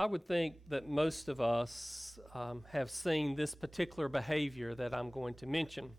I would think that most of us um, have seen this particular behavior that I'm going to mention.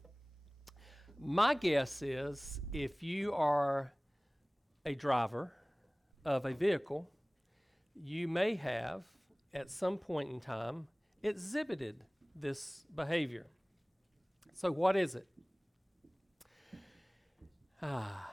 My guess is if you are a driver of a vehicle, you may have, at some point in time, exhibited this behavior. So, what is it? Ah,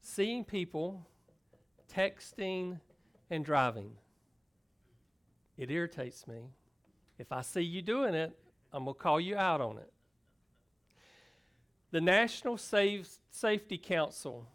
seeing people texting and driving. It irritates me. If I see you doing it, I'm going to call you out on it. The National Safe Safety Council,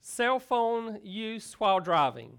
cell phone use while driving.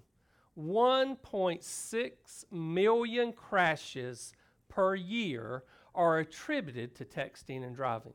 1.6 million crashes per year are attributed to texting and driving.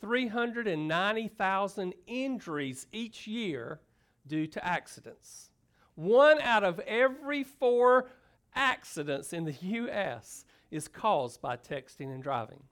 390,000 injuries each year due to accidents. One out of every four accidents in the U.S. is caused by texting and driving.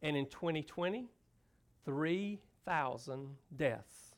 And in 2020, 3,000 deaths.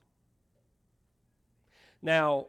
Now,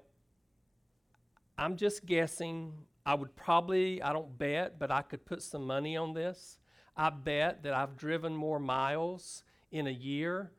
I'm just guessing. I would probably, I don't bet, but I could put some money on this. I bet that I've driven more miles in a year,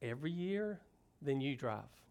every year, than you drive.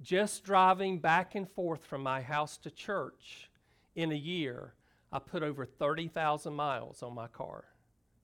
Just driving back and forth from my house to church in a year, I put over 30,000 miles on my car.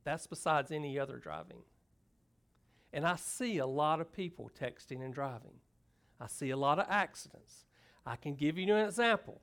That's besides any other driving. And I see a lot of people texting and driving. I see a lot of accidents. I can give you an example.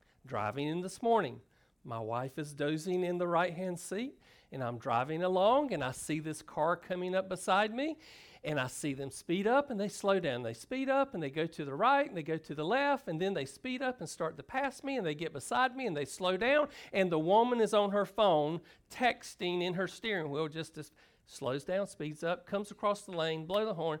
Driving in this morning, my wife is dozing in the right hand seat, and I'm driving along, and I see this car coming up beside me, and I see them speed up and they slow down. They speed up and they go to the right and they go to the left, and then they speed up and start to pass me, and they get beside me and they slow down. And the woman is on her phone texting in her steering wheel, just as slows down, speeds up, comes across the lane, blow the horn.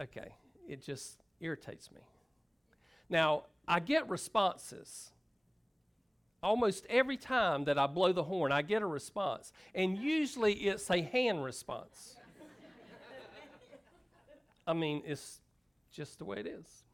Okay, it just irritates me. Now, I get responses Almost every time that I blow the horn, I get a response. And usually it's a hand response. I mean, it's just the way it is.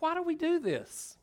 Why do we do this?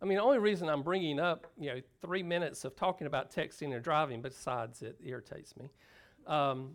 I mean, the only reason I'm bringing up, you know, three minutes of talking about texting and driving, besides it irritates me. Um,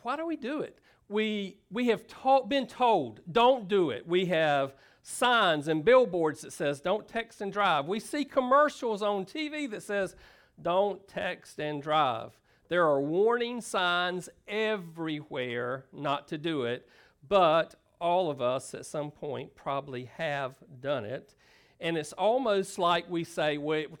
why do we do it? We, we have ta- been told, don't do it. We have signs and billboards that says don't text and drive. We see commercials on TV that says don't text and drive. There are warning signs everywhere not to do it, but all of us at some point probably have done it. And it's almost like we say, well, it's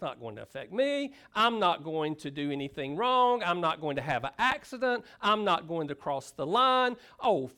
not going to affect me. I'm not going to do anything wrong. I'm not going to have an accident. I'm not going to cross the line. Oh,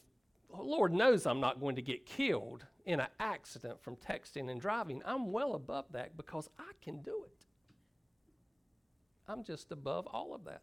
Lord knows I'm not going to get killed in an accident from texting and driving. I'm well above that because I can do it. I'm just above all of that.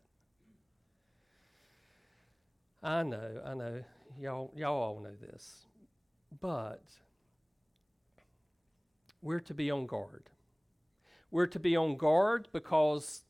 I know, I know. Y'all, y'all all know this. But we're to be on guard. We're to be on guard because,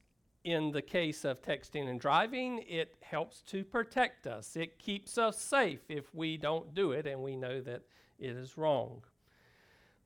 in the case of texting and driving, it helps to protect us. It keeps us safe if we don't do it, and we know that it is wrong.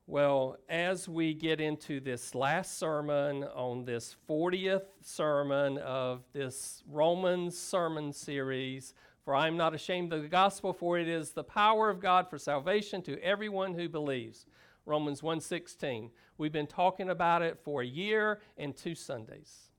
Well, as we get into this last sermon on this 40th sermon of this Romans sermon series, for I am not ashamed of the gospel, for it is the power of God for salvation to everyone who believes. Romans 1:16. We've been talking about it for a year and two Sundays,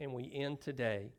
and we end today.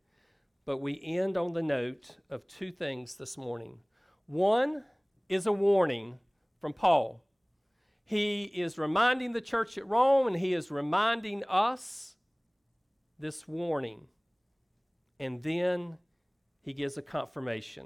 But we end on the note of two things this morning. One is a warning from Paul. He is reminding the church at Rome and he is reminding us this warning. And then he gives a confirmation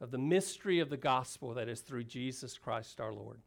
of the mystery of the gospel that is through Jesus Christ our Lord.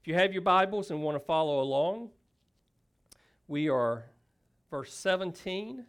If you have your Bibles and want to follow along, we are verse 17,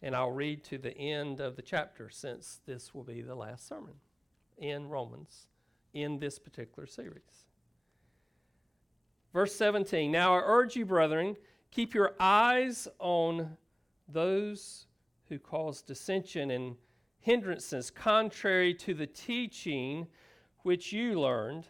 and I'll read to the end of the chapter since this will be the last sermon in Romans in this particular series. Verse 17 Now I urge you, brethren, keep your eyes on those who cause dissension and hindrances contrary to the teaching which you learned,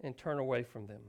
and turn away from them.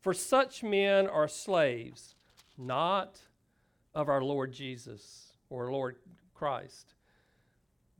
For such men are slaves, not of our Lord Jesus or Lord Christ,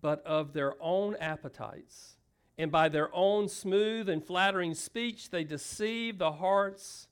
but of their own appetites. And by their own smooth and flattering speech, they deceive the hearts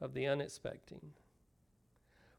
of the unexpecting.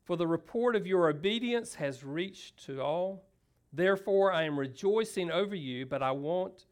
For the report of your obedience has reached to all. Therefore, I am rejoicing over you, but I want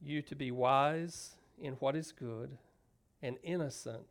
you to be wise in what is good and innocent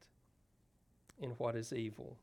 in what is evil.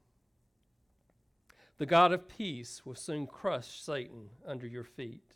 The God of peace will soon crush Satan under your feet.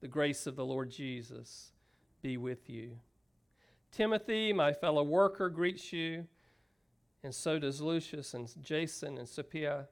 The grace of the Lord Jesus be with you. Timothy, my fellow worker, greets you, and so does Lucius and Jason and Sophia,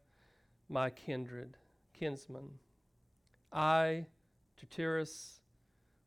my kindred, kinsmen. I, Tertius,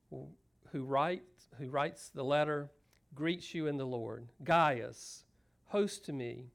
who, write, who writes the letter, greets you in the Lord. Gaius, host to me,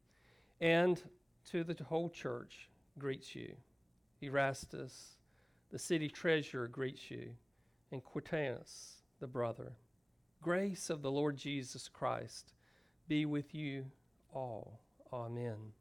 and to the whole church, greets you. Erastus, the city treasurer, greets you, and Quirtanus, the brother. Grace of the Lord Jesus Christ be with you all. Amen.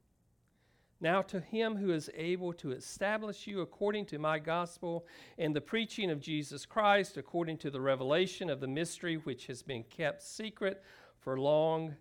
Now, to him who is able to establish you according to my gospel and the preaching of Jesus Christ, according to the revelation of the mystery which has been kept secret for long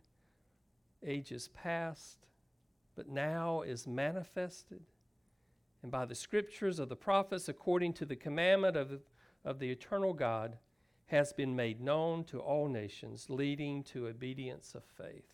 ages past, but now is manifested, and by the scriptures of the prophets, according to the commandment of the, of the eternal God, has been made known to all nations, leading to obedience of faith.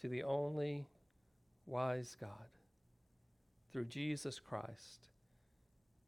To the only wise God, through Jesus Christ,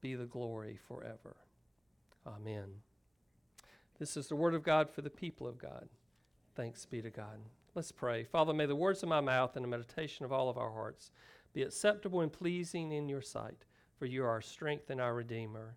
be the glory forever. Amen. This is the word of God for the people of God. Thanks be to God. Let's pray. Father, may the words of my mouth and the meditation of all of our hearts be acceptable and pleasing in your sight, for you are our strength and our Redeemer.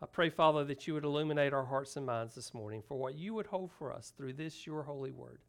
I pray, Father, that you would illuminate our hearts and minds this morning for what you would hold for us through this, your holy word.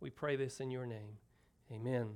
We pray this in your name. Amen.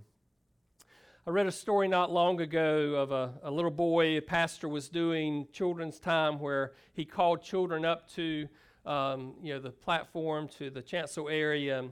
I read a story not long ago of a, a little boy, a pastor was doing children's time where he called children up to um, you know, the platform, to the chancel area.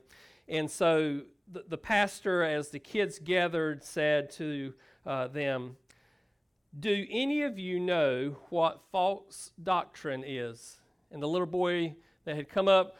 And so the, the pastor, as the kids gathered, said to uh, them, Do any of you know what false doctrine is? And the little boy that had come up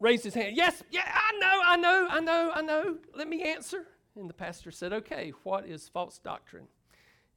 raised his hand. Yes, yeah, I know, I know, I know, I know. Let me answer. And the pastor said, Okay, what is false doctrine?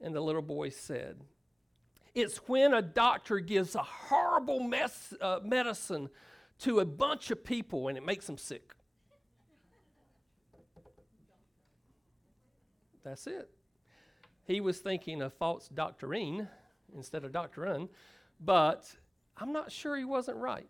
And the little boy said, It's when a doctor gives a horrible mess, uh, medicine to a bunch of people and it makes them sick. That's it. He was thinking of false doctrine instead of doctrine, but I'm not sure he wasn't right.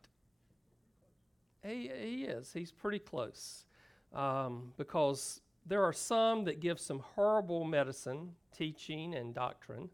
He, he is. He's pretty close. Um, because there are some that give some horrible medicine, teaching, and doctrine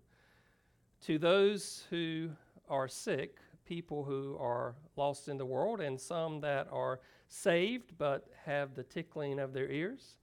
to those who are sick, people who are lost in the world, and some that are saved but have the tickling of their ears.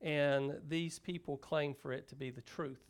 And these people claim for it to be the truth.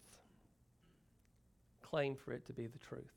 Claim for it to be the truth.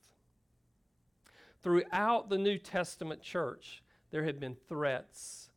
Throughout the New Testament church, there have been threats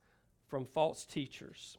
from false teachers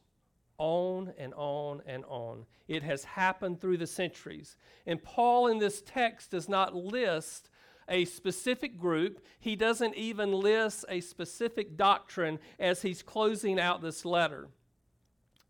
on and on and on. It has happened through the centuries. And Paul in this text does not list a specific group, he doesn't even list a specific doctrine as he's closing out this letter.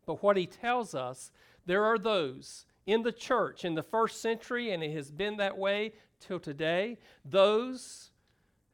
But what he tells us, there are those in the church in the first century, and it has been that way till today, those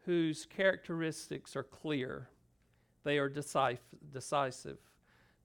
whose characteristics are clear. They are decisive.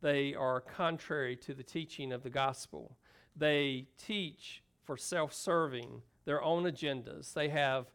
They are contrary to the teaching of the gospel. They teach for self serving, their own agendas. They have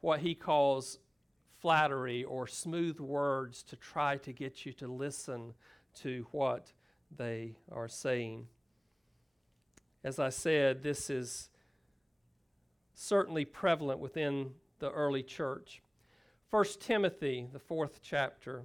what he calls flattery or smooth words to try to get you to listen to what they are saying. As I said, this is certainly prevalent within the early church. 1 Timothy, the fourth chapter,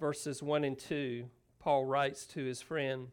verses 1 and 2 Paul writes to his friend.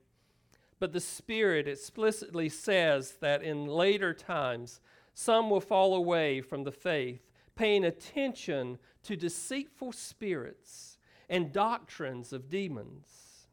But the Spirit explicitly says that in later times, some will fall away from the faith, paying attention to deceitful spirits and doctrines of demons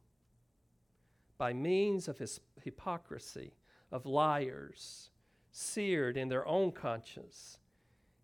by means of his hypocrisy of liars, seared in their own conscience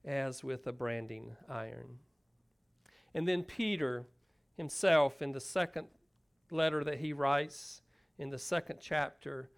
as with a branding iron. And then Peter himself, in the second letter that he writes, in the second chapter,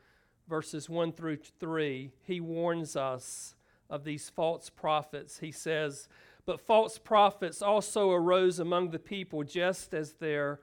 verses 1 through 3, he warns us of these false prophets. He says, But false prophets also arose among the people, just as there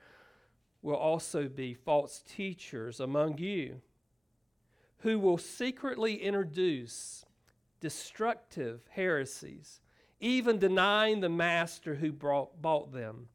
will also be false teachers among you, who will secretly introduce destructive heresies, even denying the master who brought, bought them,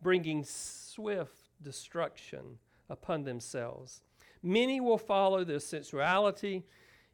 bringing swift destruction upon themselves. Many will follow their sensuality,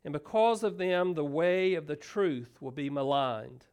and because of them, the way of the truth will be maligned.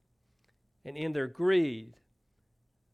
And in their greed,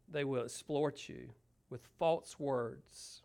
they will exploit you with false words,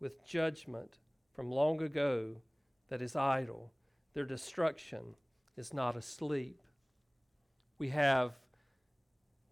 with judgment from long ago that is idle. Their destruction is not asleep. We have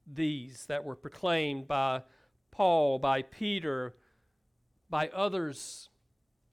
these that were proclaimed by Paul, by Peter, by others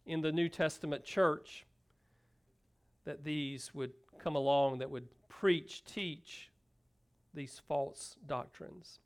in the New Testament church, that these would come along that would preach, teach these false doctrines.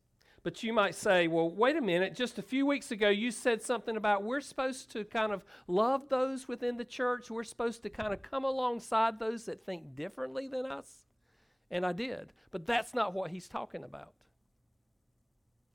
But you might say, well, wait a minute, just a few weeks ago you said something about we're supposed to kind of love those within the church. We're supposed to kind of come alongside those that think differently than us. And I did. But that's not what he's talking about.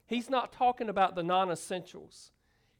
He's not talking about the non essentials,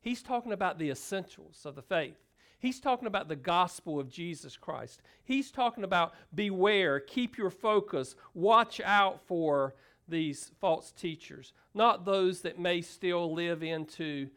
he's talking about the essentials of the faith. He's talking about the gospel of Jesus Christ. He's talking about beware, keep your focus, watch out for these false teachers, not those that may still live into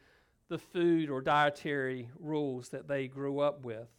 the food or dietary rules that they grew up with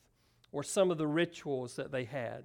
or some of the rituals that they had.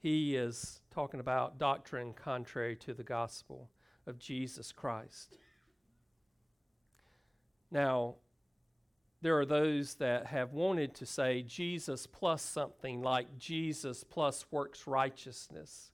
He is talking about doctrine contrary to the gospel of Jesus Christ. Now, there are those that have wanted to say Jesus plus something like Jesus plus works righteousness.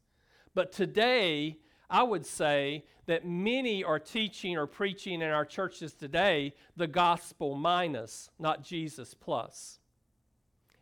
But today, I would say that many are teaching or preaching in our churches today the gospel minus, not Jesus plus.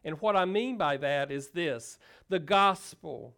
And what I mean by that is this the gospel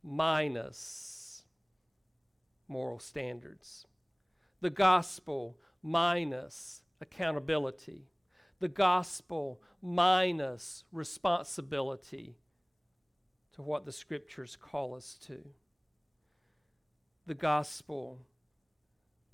minus moral standards, the gospel minus accountability, the gospel minus responsibility to what the scriptures call us to the gospel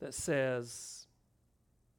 that says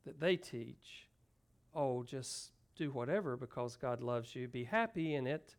that they teach, oh, just do whatever because God loves you, be happy in it.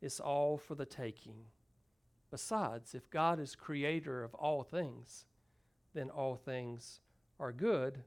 It's all for the taking. Besides, if God is creator of all things, then all things are good.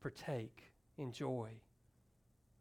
Partake, enjoy,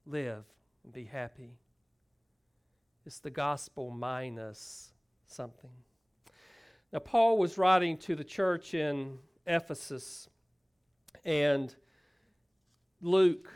live, and be happy. It's the gospel minus something. Now, Paul was writing to the church in Ephesus, and Luke,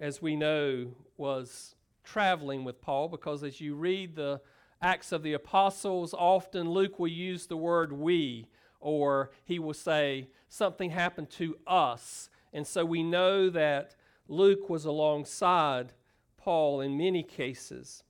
as we know, was traveling with Paul because as you read the Acts of the Apostles, often Luke will use the word we, or he will say, something happened to us. And so we know that Luke was alongside Paul in many cases.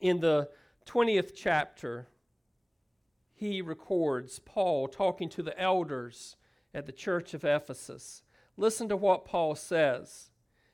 In the 20th chapter, he records Paul talking to the elders at the church of Ephesus. Listen to what Paul says,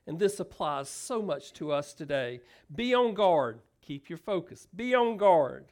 and this applies so much to us today. Be on guard, keep your focus. Be on guard,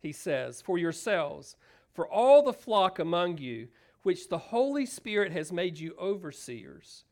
he says, for yourselves, for all the flock among you, which the Holy Spirit has made you overseers,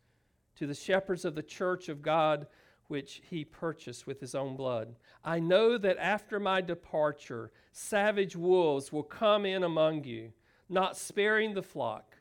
to the shepherds of the church of God which he purchased with his own blood. I know that after my departure, savage wolves will come in among you, not sparing the flock,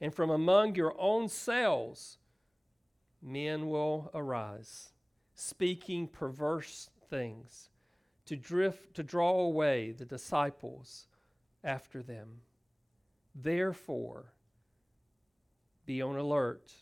and from among your own selves men will arise, speaking perverse things, to drift to draw away the disciples after them. Therefore, be on alert,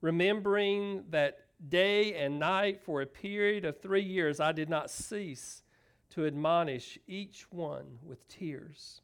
remembering that Day and night for a period of three years, I did not cease to admonish each one with tears.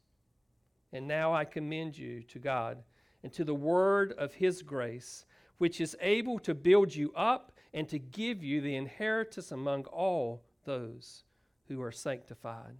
And now I commend you to God and to the word of his grace, which is able to build you up and to give you the inheritance among all those who are sanctified.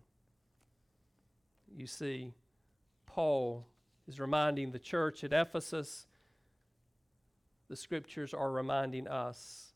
You see, Paul is reminding the church at Ephesus, the scriptures are reminding us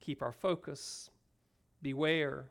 keep our focus, beware,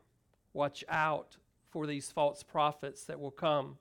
watch out for these false prophets that will come.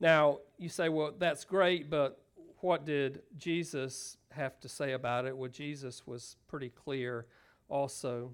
Now, you say, well, that's great, but what did Jesus have to say about it? Well, Jesus was pretty clear also.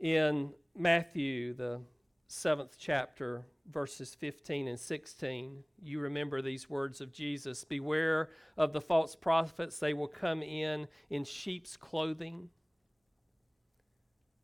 In Matthew, the seventh chapter, verses 15 and 16, you remember these words of Jesus Beware of the false prophets, they will come in in sheep's clothing,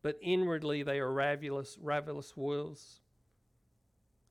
but inwardly they are ravenous, ravenous wolves,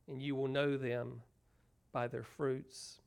and you will know them by their fruits.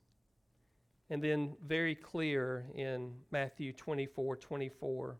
And then, very clear in Matthew 24 24,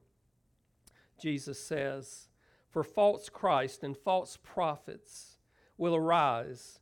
Jesus says, For false Christ and false prophets will arise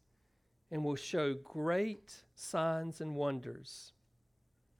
and will show great signs and wonders,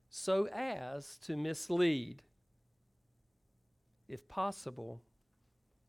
so as to mislead, if possible,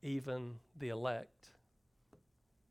even the elect,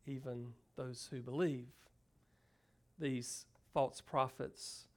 even those who believe. These false prophets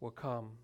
will come.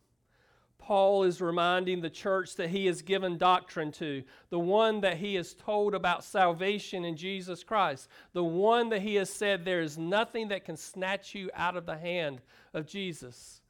Paul is reminding the church that he has given doctrine to, the one that he has told about salvation in Jesus Christ, the one that he has said there is nothing that can snatch you out of the hand of Jesus.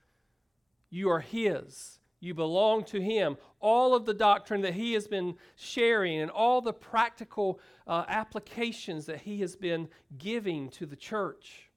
You are his. You belong to him. All of the doctrine that he has been sharing and all the practical uh, applications that he has been giving to the church.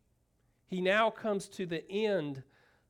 He now comes to the end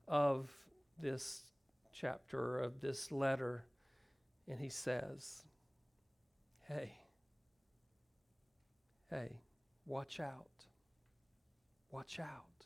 of this chapter of this letter, and he says, Hey, hey, watch out. Watch out.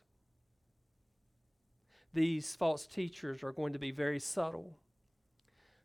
These false teachers are going to be very subtle.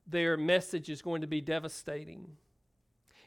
Their message is going to be devastating.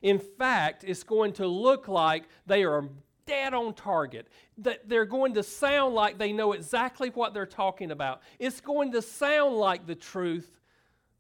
In fact, it's going to look like they are dead on target. That they're going to sound like they know exactly what they're talking about. It's going to sound like the truth,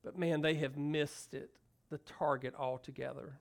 but man, they have missed it, the target altogether.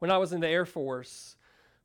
When I was in the Air Force,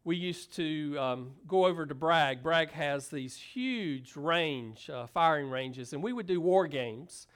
we used to um, go over to Bragg. Bragg has these huge range, uh, firing ranges, and we would do war games.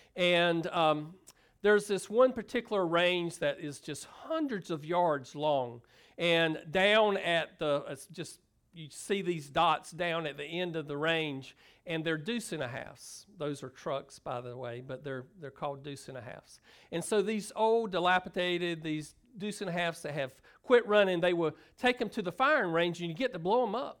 And um, there's this one particular range that is just hundreds of yards long. And down at the, just, you see these dots down at the end of the range, and they're deuce and a halfs. Those are trucks, by the way, but they're, they're called deuce and a halfs. And so these old, dilapidated, these deuce and a halfs that have quit running, they will take them to the firing range, and you get to blow them up.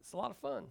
It's a lot of fun.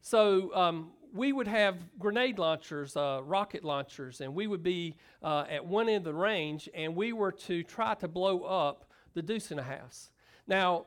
So um, we would have grenade launchers, uh, rocket launchers, and we would be uh, at one end of the range, and we were to try to blow up the deuce and a halfs. Now,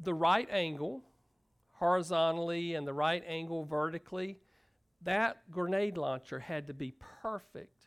the right angle horizontally and the right angle vertically, that grenade launcher had to be perfect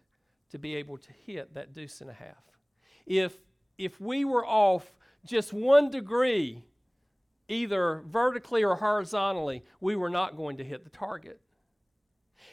to be able to hit that deuce and a half. If, if we were off just one degree, either vertically or horizontally, we were not going to hit the target.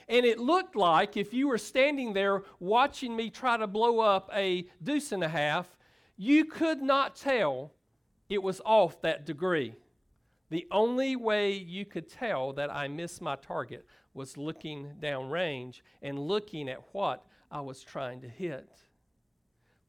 And it looked like if you were standing there watching me try to blow up a deuce and a half, you could not tell it was off that degree. The only way you could tell that I missed my target was looking downrange and looking at what I was trying to hit.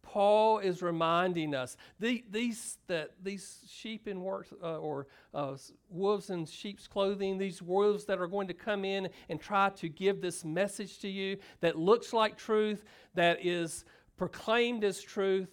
Paul is reminding us the, these, that these sheep in uh, or uh, wolves in sheep's clothing, these wolves that are going to come in and try to give this message to you that looks like truth, that is proclaimed as truth,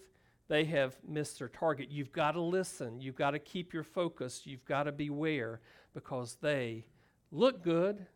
they have missed their target. You've got to listen. You've got to keep your focus. You've got to beware because they look good,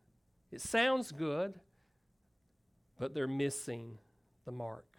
it sounds good, but they're missing the mark.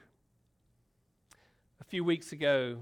A few weeks ago,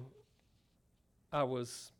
I was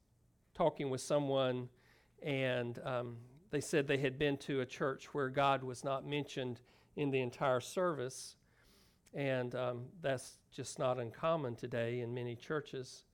talking with someone, and um, they said they had been to a church where God was not mentioned in the entire service. And um, that's just not uncommon today in many churches.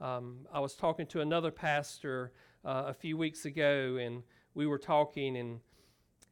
Um, I was talking to another pastor uh, a few weeks ago, and we were talking, and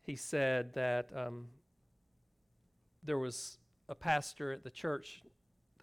he said that um, there was a pastor at the church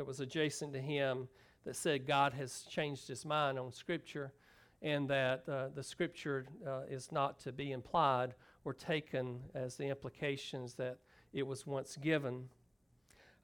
that was adjacent to him that said God has changed his mind on Scripture and that uh, the Scripture uh, is not to be implied or taken as the implications that it was once given.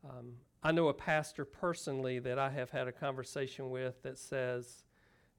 Um, I know a pastor personally that I have had a conversation with that says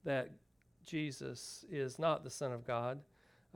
that Jesus is not the Son of God,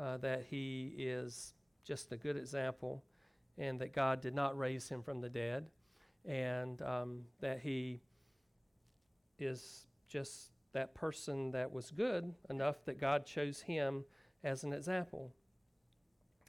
uh, that he is just a good example, and that God did not raise him from the dead, and um, that he is just that person that was good enough that God chose him as an example.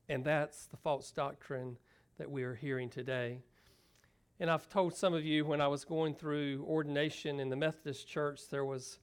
And that's the false doctrine that we are hearing today. And I've told some of you when I was going through ordination in the Methodist church, there was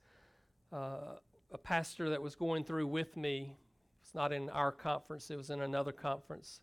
uh, a pastor that was going through with me. It's not in our conference, it was in another conference.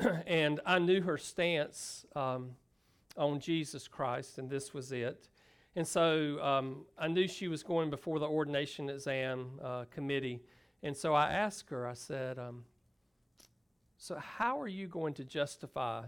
and I knew her stance um, on Jesus Christ, and this was it. And so um, I knew she was going before the ordination exam uh, committee. And so I asked her, I said, um, So, how are you going to justify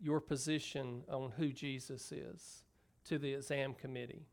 your position on who Jesus is to the exam committee?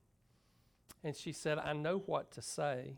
And she said, I know what to say,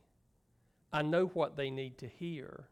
I know what they need to hear.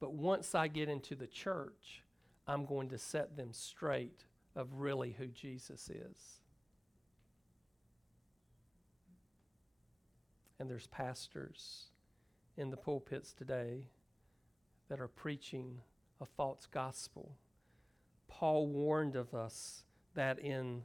But once I get into the church, I'm going to set them straight of really who Jesus is. And there's pastors in the pulpits today that are preaching a false gospel. Paul warned of us that in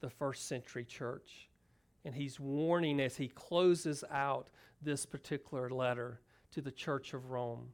the first century church. And he's warning as he closes out this particular letter to the church of Rome.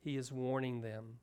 He is warning them.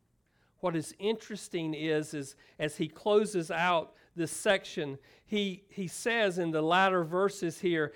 What is interesting is, is as he closes out this section, he, he says in the latter verses here,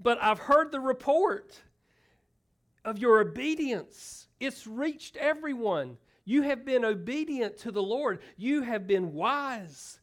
But I've heard the report of your obedience. It's reached everyone. You have been obedient to the Lord. You have been wise.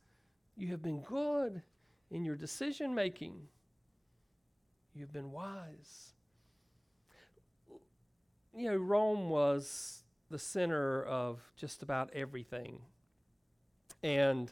You have been good in your decision making. You've been wise. You know, Rome was the center of just about everything. And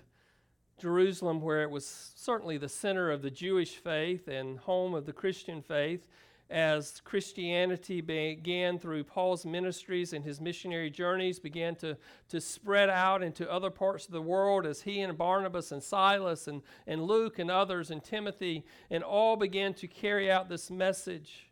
Jerusalem, where it was certainly the center of the Jewish faith and home of the Christian faith, as Christianity began through Paul's ministries and his missionary journeys, began to, to spread out into other parts of the world as he and Barnabas and Silas and, and Luke and others and Timothy and all began to carry out this message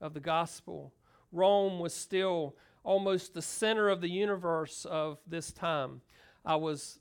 of the gospel. Rome was still almost the center of the universe of this time. I was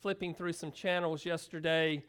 flipping through some channels yesterday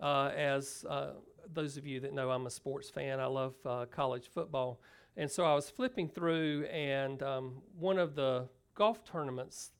uh, as. Uh, those of you that know I'm a sports fan, I love uh, college football. And so I was flipping through, and um, one of the golf tournaments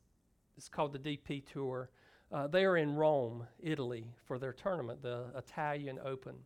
is called the DP Tour. Uh, they are in Rome, Italy, for their tournament, the Italian Open.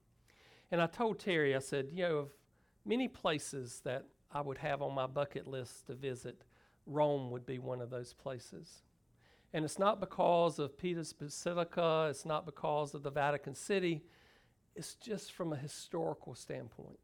And I told Terry, I said, you know, of many places that I would have on my bucket list to visit, Rome would be one of those places. And it's not because of Peter's Basilica, it's not because of the Vatican City it's just from a historical standpoint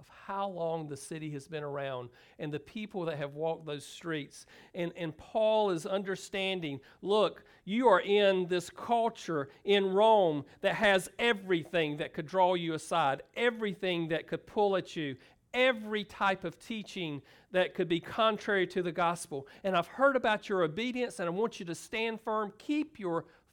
of how long the city has been around and the people that have walked those streets. And, and Paul is understanding look, you are in this culture in Rome that has everything that could draw you aside, everything that could pull at you, every type of teaching that could be contrary to the gospel. And I've heard about your obedience, and I want you to stand firm. Keep your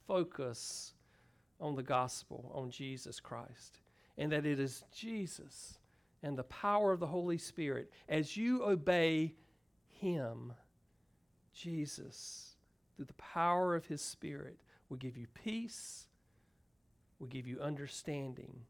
focus on the gospel, on Jesus Christ, and that it is Jesus and the power of the Holy Spirit as you obey Him, Jesus, through the power of His Spirit, will give you peace, will give you understanding,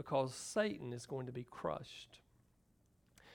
because Satan is going to be crushed.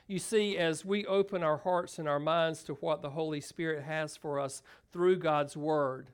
You see, as we open our hearts and our minds to what the Holy Spirit has for us through God's Word,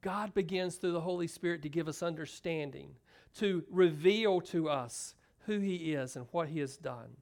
God begins through the Holy Spirit to give us understanding, to reveal to us who He is and what He has done.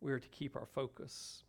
We are to keep our focus.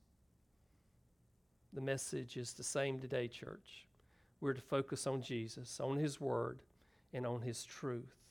The message is the same today, church. We're to focus on Jesus, on His Word, and on His truth.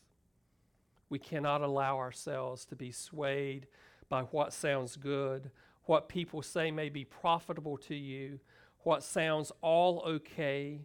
We cannot allow ourselves to be swayed by what sounds good, what people say may be profitable to you, what sounds all okay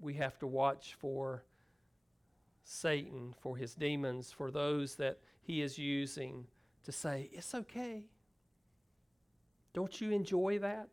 we have to watch for Satan, for his demons, for those that he is using to say, It's okay. Don't you enjoy that?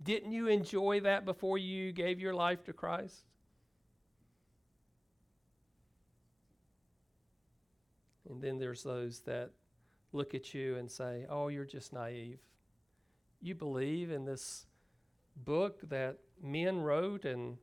Didn't you enjoy that before you gave your life to Christ? And then there's those that look at you and say, Oh, you're just naive. You believe in this book that men wrote and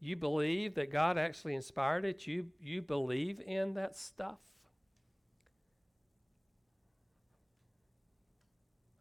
you believe that God actually inspired it. You, you believe in that stuff.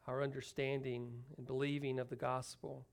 Our understanding and believing of the gospel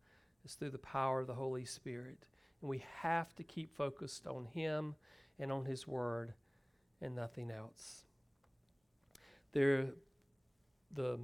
is through the power of the Holy Spirit. And we have to keep focused on Him and on His Word and nothing else. There, the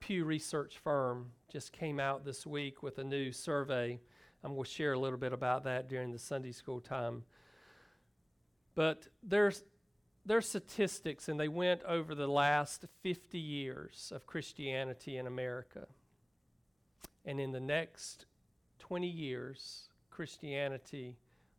Pew Research firm just came out this week with a new survey. I'm going to share a little bit about that during the Sunday school time. But there's their statistics, and they went over the last 50 years of Christianity in America. And in the next 20 years, Christianity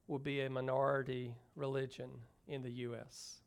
will be a minority religion in the U.S.,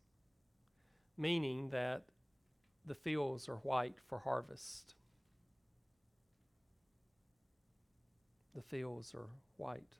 meaning that the fields are white for harvest. The fields are white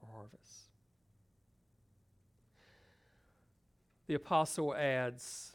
for harvest. The apostle adds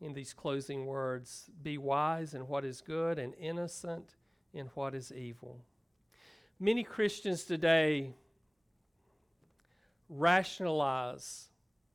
in these closing words Be wise in what is good and innocent in what is evil. Many Christians today rationalize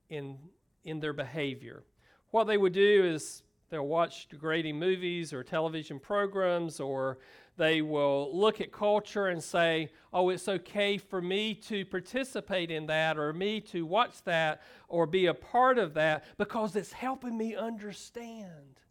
in, in their behavior. What they would do is they'll watch degrading movies or television programs or they will look at culture and say, oh, it's okay for me to participate in that or me to watch that or be a part of that because it's helping me understand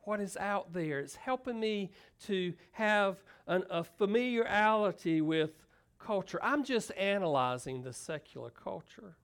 what is out there. It's helping me to have an, a familiarity with culture. I'm just analyzing the secular culture.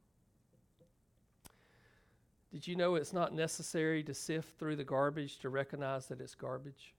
Did you know it's not necessary to sift through the garbage to recognize that it's garbage?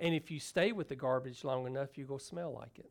And if you stay with the garbage long enough, you go smell like it.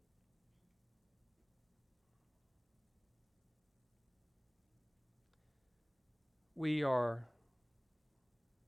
We are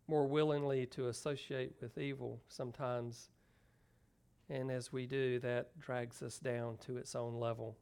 more willingly to associate with evil sometimes, and as we do, that drags us down to its own level.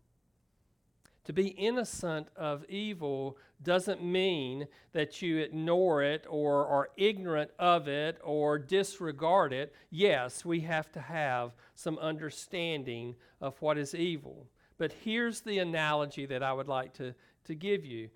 To be innocent of evil doesn't mean that you ignore it or are ignorant of it or disregard it. Yes, we have to have some understanding of what is evil. But here's the analogy that I would like to, to give you.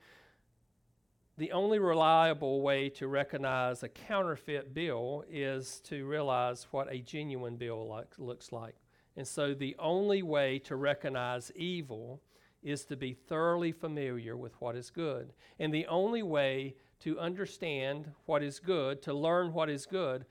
The only reliable way to recognize a counterfeit bill is to realize what a genuine bill like, looks like. And so the only way to recognize evil is to be thoroughly familiar with what is good. And the only way to understand what is good, to learn what is good,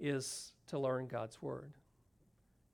is to learn God's Word,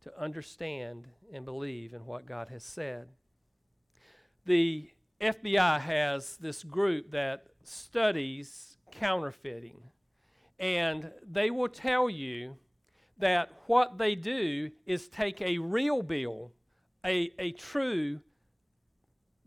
to understand and believe in what God has said. The FBI has this group that studies counterfeiting, and they will tell you that what they do is take a real bill, a, a true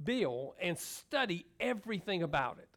bill and study everything about it,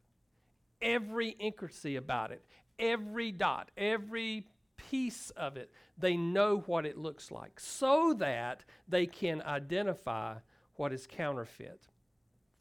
every intricacy about it, every dot, every piece of it. They know what it looks like so that they can identify what is counterfeit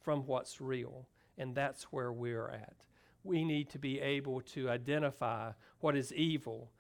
from what's real. And that's where we're at. We need to be able to identify what is evil.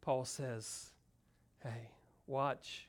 Paul says, hey, watch,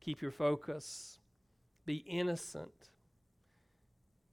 keep your focus, be innocent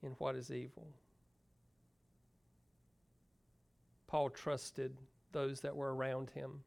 in what is evil. Paul trusted those that were around him.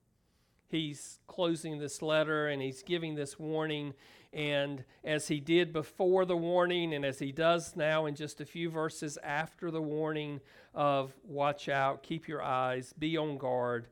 He's closing this letter and he's giving this warning. And as he did before the warning, and as he does now in just a few verses after the warning of watch out, keep your eyes, be on guard,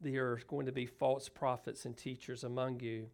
there are going to be false prophets and teachers among you.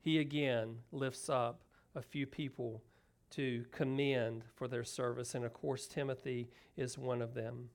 He again lifts up a few people to commend for their service. And of course, Timothy is one of them.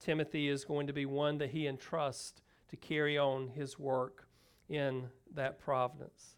Timothy is going to be one that he entrusts to carry on his work in that providence.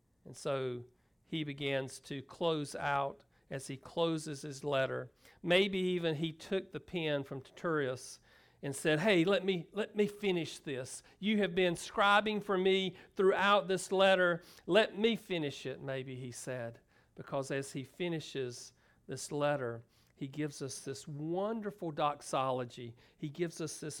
And so he begins to close out as he closes his letter. Maybe even he took the pen from Tertullus and said, "Hey, let me let me finish this. You have been scribing for me throughout this letter. Let me finish it." Maybe he said, because as he finishes this letter, he gives us this wonderful doxology. He gives us this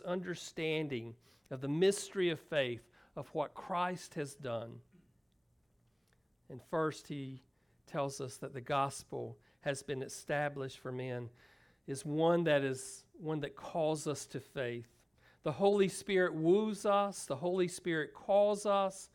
understanding of the mystery of faith of what Christ has done. And first, he tells us that the gospel has been established for men is one that is one that calls us to faith. The Holy Spirit woos us, the Holy Spirit calls us.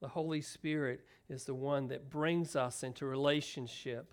The Holy Spirit is the one that brings us into relationship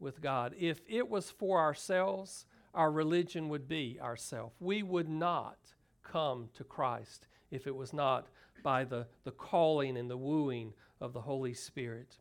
with God. If it was for ourselves, our religion would be ourself. We would not come to Christ if it was not by the, the calling and the wooing of the Holy Spirit.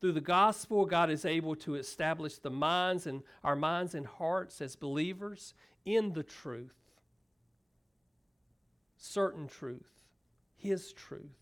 Through the gospel, God is able to establish the minds and our minds and hearts as believers in the truth. Certain truth, His truth.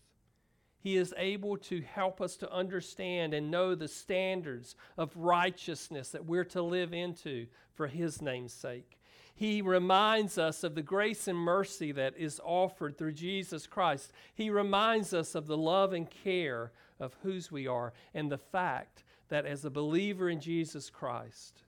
He is able to help us to understand and know the standards of righteousness that we're to live into for His name's sake. He reminds us of the grace and mercy that is offered through Jesus Christ. He reminds us of the love and care of whose we are and the fact that as a believer in Jesus Christ,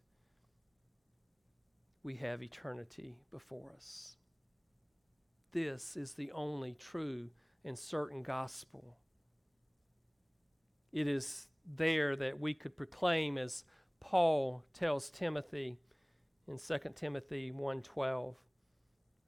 we have eternity before us. This is the only true and certain gospel. It is there that we could proclaim as Paul tells Timothy in 2 Timothy 1:12,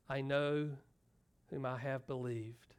I know whom I have believed,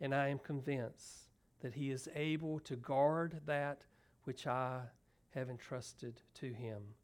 and I am convinced that he is able to guard that which I have entrusted to him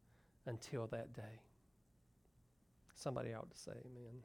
until that day. Somebody ought to say amen. amen.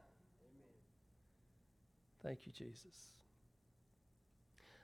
Thank you, Jesus.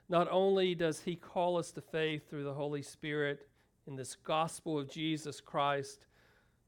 Not only does he call us to faith through the Holy Spirit in this gospel of Jesus Christ,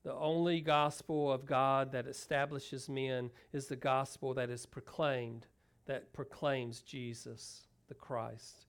the only gospel of God that establishes men is the gospel that is proclaimed, that proclaims Jesus, the Christ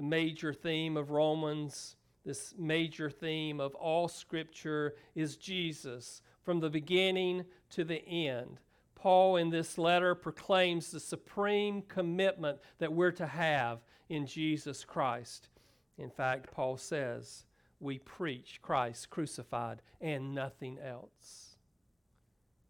the major theme of Romans, this major theme of all Scripture is Jesus from the beginning to the end. Paul, in this letter, proclaims the supreme commitment that we're to have in Jesus Christ. In fact, Paul says, We preach Christ crucified and nothing else.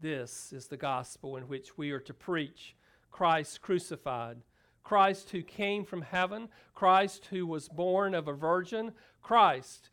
This is the gospel in which we are to preach Christ crucified Christ who came from heaven, Christ who was born of a virgin, Christ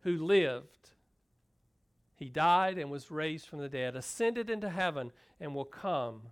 who lived. He died and was raised from the dead, ascended into heaven, and will come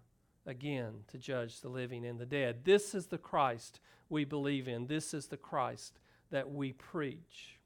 again to judge the living and the dead. This is the Christ we believe in. This is the Christ that we preach.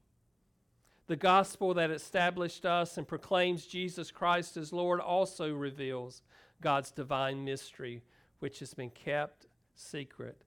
The gospel that established us and proclaims Jesus Christ as Lord also reveals God's divine mystery, which has been kept secret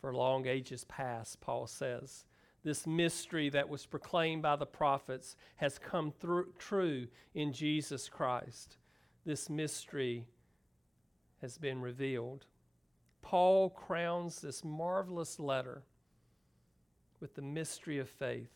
for long ages past, Paul says. This mystery that was proclaimed by the prophets has come through, true in Jesus Christ. This mystery has been revealed. Paul crowns this marvelous letter with the mystery of faith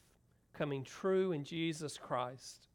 coming true in Jesus Christ,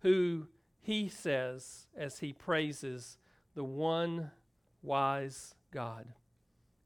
who he says, as he praises the one wise God.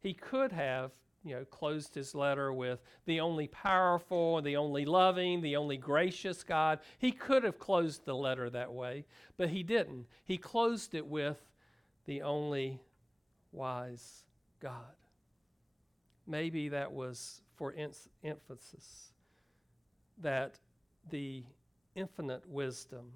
He could have, you know, closed his letter with the only powerful, the only loving, the only gracious God. He could have closed the letter that way, but he didn't. He closed it with the only wise God. Maybe that was for emphasis that the infinite wisdom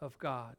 of God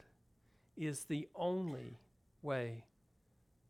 is the only way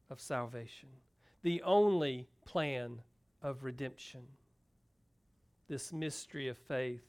of salvation the only plan of redemption. This mystery of faith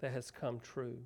that has come true,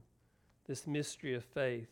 this mystery of faith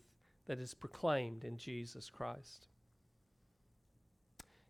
that is proclaimed in Jesus Christ.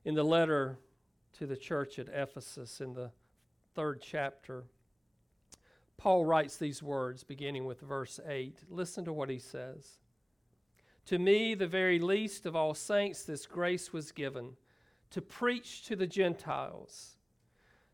In the letter to the church at Ephesus, in the third chapter, Paul writes these words beginning with verse 8. Listen to what he says. To me, the very least of all saints, this grace was given to preach to the Gentiles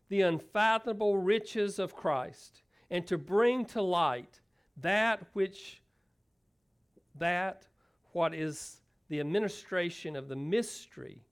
the unfathomable riches of Christ and to bring to light that which that what is the administration of the mystery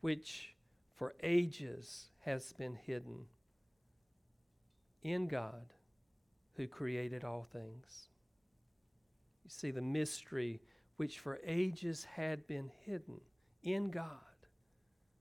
which for ages has been hidden in God who created all things. You see, the mystery which for ages had been hidden in God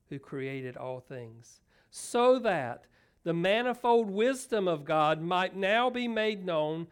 who created all things, so that the manifold wisdom of God might now be made known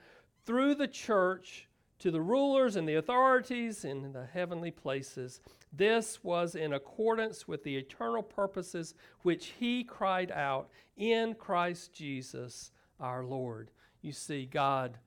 through the church to the rulers and the authorities in the heavenly places. This was in accordance with the eternal purposes which he cried out in Christ Jesus our Lord. You see, God,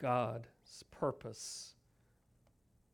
God's purpose,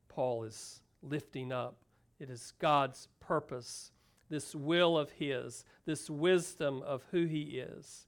Paul is lifting up. It is God's purpose, this will of His, this wisdom of who He is.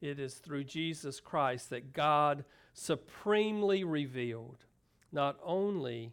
It is through Jesus Christ that God supremely revealed not only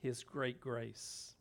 his great grace,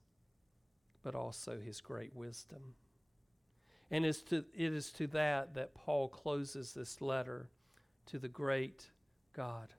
but also his great wisdom. And it's to, it is to that that Paul closes this letter to the great God,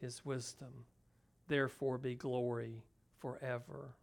his wisdom. Therefore be glory forever.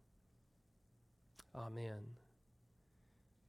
Amen.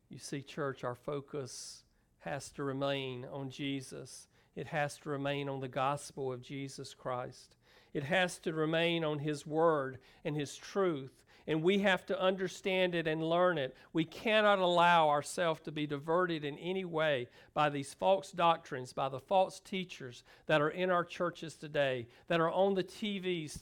You see, church, our focus has to remain on Jesus it has to remain on the gospel of Jesus Christ. It has to remain on His Word and His truth. And we have to understand it and learn it. We cannot allow ourselves to be diverted in any way by these false doctrines, by the false teachers that are in our churches today, that are on the TVs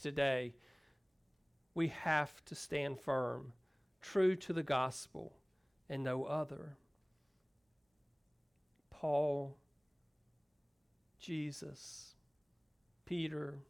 today. We have to stand firm, true to the gospel, and no other. Paul Jesus, Peter,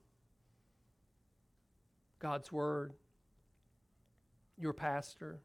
God's Word, your pastor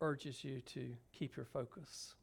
urges you to keep your focus.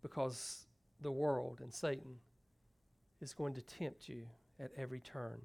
Because the world and Satan is going to tempt you at every turn.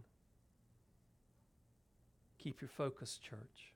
Keep your focus, church,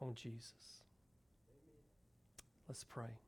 on Jesus. Let's pray.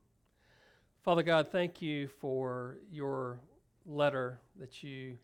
Father God, thank you for your letter that you,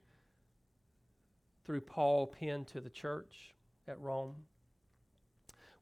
through Paul, penned to the church at Rome.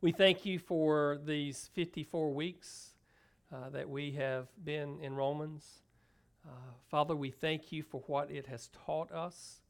We thank you for these 54 weeks uh, that we have been in Romans. Uh, Father, we thank you for what it has taught us.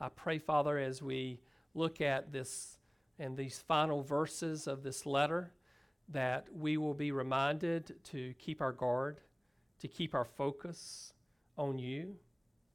I pray, Father, as we look at this and these final verses of this letter, that we will be reminded to keep our guard, to keep our focus on you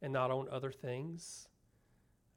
and not on other things.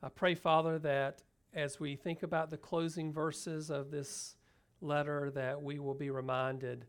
I pray, Father, that as we think about the closing verses of this letter, that we will be reminded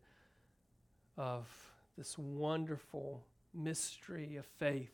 of this wonderful mystery of faith,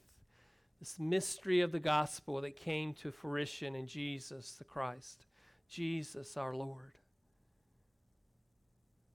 this mystery of the gospel that came to fruition in Jesus the Christ, Jesus our Lord.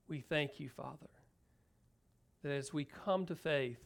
We thank you, Father, that as we come to faith,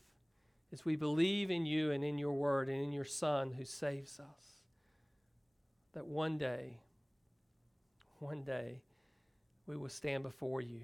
as we believe in you and in your word and in your Son who saves us, that one day, one day, we will stand before you.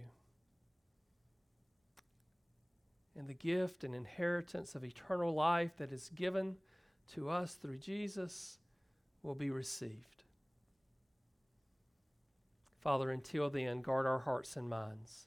And the gift and inheritance of eternal life that is given to us through Jesus will be received. Father, until then, guard our hearts and minds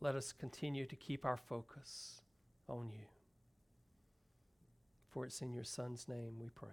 let us continue to keep our focus on you. For it's in your Son's name we pray.